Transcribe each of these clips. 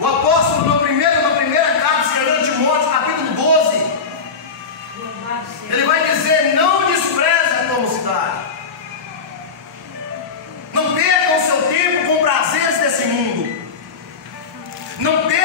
O apóstolo, no primeiro, na primeira carta, escrevendo Timóteo, capítulo 12, ele vai dizer: Não despreze a tua mocidade. não perca o seu tempo com prazeres desse mundo, não perca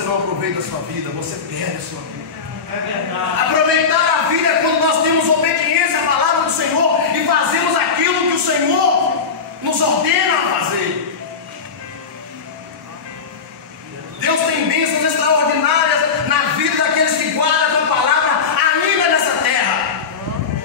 não aproveita a sua vida, você perde a sua vida. É verdade. Aproveitar a vida é quando nós temos obediência à palavra do Senhor e fazemos aquilo que o Senhor nos ordena a fazer. Deus tem bênçãos extraordinárias na vida daqueles que guardam a palavra ainda nessa terra.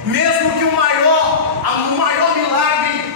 Mesmo que o maior, o maior milagre,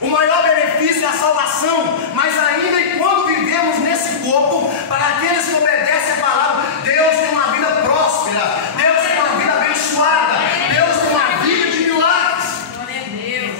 o maior benefício é a salvação, mas ainda e quando vivemos nesse corpo, para aqueles que obedecem a palavra, Deus tem uma vida próspera, Deus tem uma vida abençoada, Deus tem uma vida de milagres. Glória a Deus.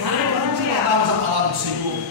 Se guardarmos a palavra do Senhor,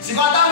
se guardarmos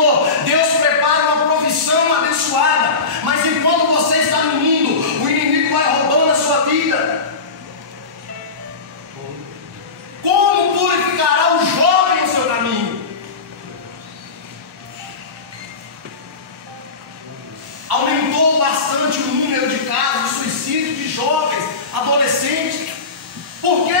Por quê?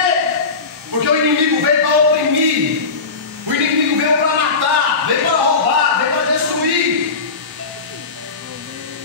Porque o inimigo veio para oprimir, o inimigo veio para matar, veio para roubar, veio para destruir.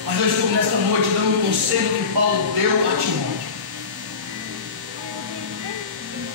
Mas eu estou nesta noite dando um conselho que Paulo deu a Timóteo.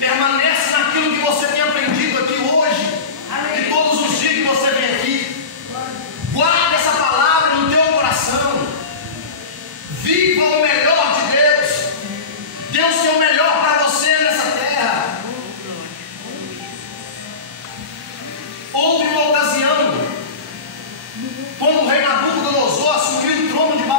Permanece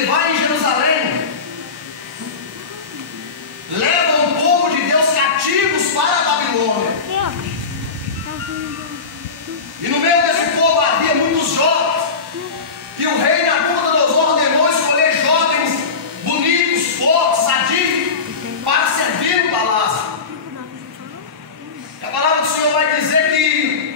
Ele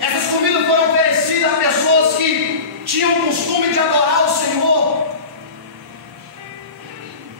Essas comidas foram oferecidas a pessoas que tinham o costume de adorar o Senhor.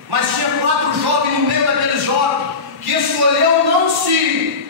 Mas tinha quatro jovens no meio daqueles jovens que escolheu não se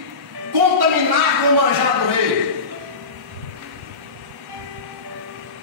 contaminar com o manjar do rei.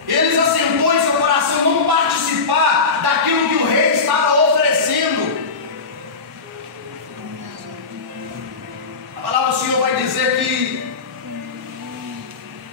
Eles assentou em seu coração não participar daquilo que o rei estava oferecendo. A palavra do Senhor vai dizer que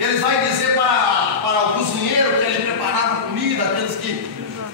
eles vai dizer para, para o cozinheiro que ele preparava comida, aqueles que,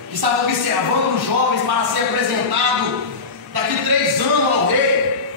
que estavam observando os jovens para ser apresentado daqui três anos ao rei.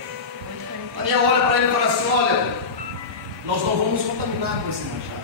Daniel olha para ele e fala assim: olha, nós não vamos contaminar com esse manjar.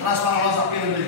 Traz para nós apenas legumes, nós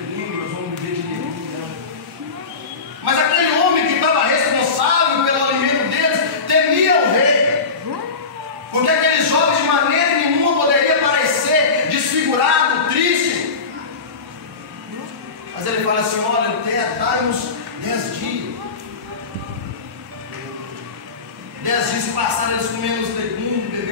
passaram eles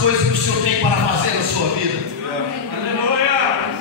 coisas que o Senhor tem para fazer na sua vida. Aleluia.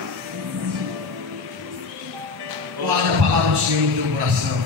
Guarde a palavra do Senhor no teu coração.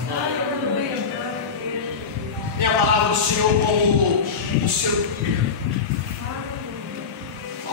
Tenha a palavra do Senhor como o seu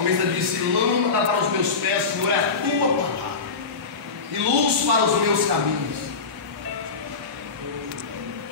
salmista disse: Lâmpada para os meus pés, Senhor, é a tua palavra, e luz para os meus caminhos.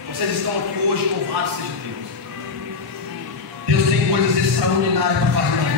Vocês estão aqui hoje, louvado seja Deus coisas extraordinárias para fazer na